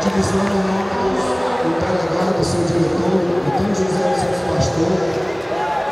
Passando o nome do do seu diretor, Antônio José dos Santos Pastor.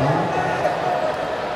Tá?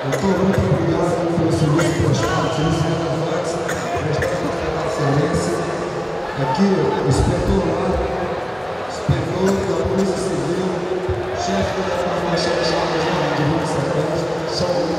Doutor, muito obrigado pelo serviço prestado, serviço relevante, prestado com excelência. Aqui, o inspetor lá, inspetor da Polícia Civil, chefe da Delegacia de Chaves de Rio Sacrante, só o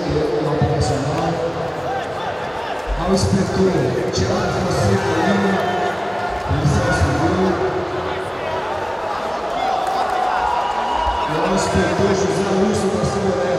operacional. Ao inspetor Tiago Francisco Lima, Ao inspetor José Lúcio da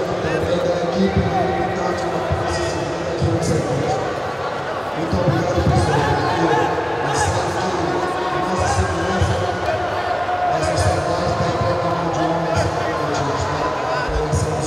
também da equipe de tática da Polícia Civil aqui Sacrante. Muito obrigado, pessoal, porque a gente sabe que a nossa segurança das sociedades está em na mão de homens e mulheres, tá? A prevenção de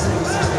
serviços que